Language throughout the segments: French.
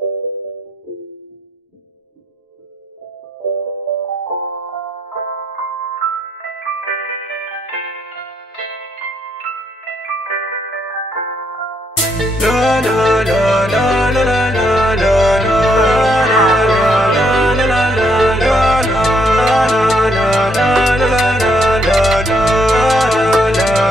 Méchant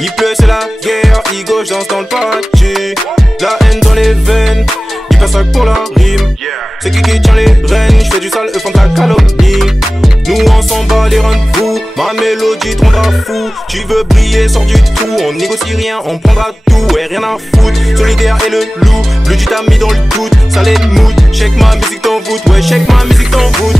Il pleut, c'est la guerre, il gauche danse dans le paradis. La haine dans les veines, dis pas ça pour la rime. C'est qui qui tient les rênes, je fais du sale, eux font de la calomnie. Nous on s'en bat les rendez-vous, ma mélodie te rendra fou. Tu veux briller, sors du trou, on négocie rien, on prendra tout, ouais rien à foutre. Solidaire et le loup, le du t'as mis dans le doute, ça les mood. Check ma musique t'envoûte, ouais check ma musique t'envoûte.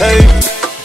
Hey.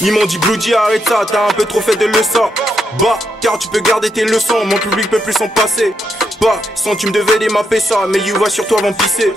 Ils m'ont dit Bloody arrête ça, t'as un peu trop fait de leçons. Bah, car tu peux garder tes leçons, mon public peut plus s'en passer. Bah, sans tu me devais démapper ça, mais you va sur toi avant de pisser.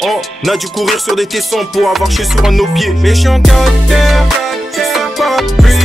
On a dû courir sur des tessons pour avoir chez sur un de nos pieds Méchant caractère, je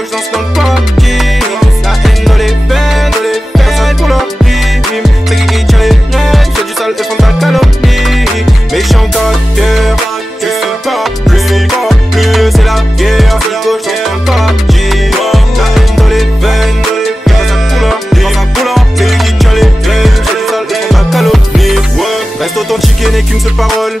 reste authentique et n'est qu'une seule parole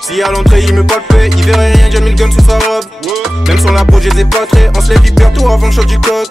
Si à l'entrée il me palpait, il verrait rien, le gun sous sa robe. Même sans la peau, j'ai pas très, on se lève hyper tôt avant le shot du coq.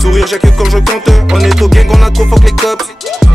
Sourire, j'ai que quand je compte, on est au gang, on a trop fort les cops.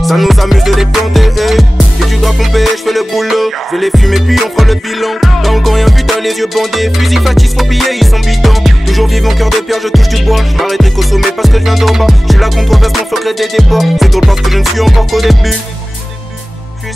Ça nous amuse de les planter, hey. Et tu dois pomper, je fais le boulot. Je vais les fumer puis on fera le bilan. Dans le y'a un putain les yeux bandés. Fusil factice faut piller, ils sont bidons. Toujours vivant, cœur de pierre, je touche du bois. Je m'arrêterai qu'au sommet parce que je viens d'en bas. Je la controverse, mon flow crée des débats C'est drôle parce que je ne suis encore qu'au début. Je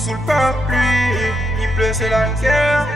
sous le parapluie, il pleut c'est la guerre.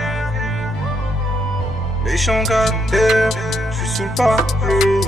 Méchant caractère, je suis sous le parapluie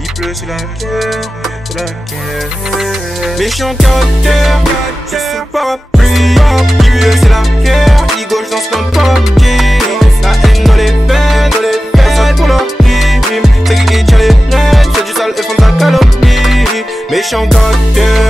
Il pleut c'est la guerre, c'est la guerre. Méchant caractère, je suis sous le parapluie Il pleut c'est la guerre, il gauche dans le papier La haine dans les veines, dans les veines. Pour leur rime, c'est qui qui tient les rênes C'est du sale et font de la calomnie. Méchant caractère, je